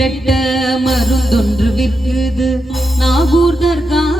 கெட்ட மருந்தொன்று விற்குது. நாகூர் தர்கா